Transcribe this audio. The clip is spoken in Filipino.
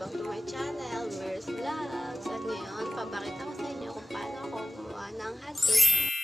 welcome to my channel, Mer's Vlogs. At ngayon, papakita ko sa inyo kung paano ako gumawa ng hotcake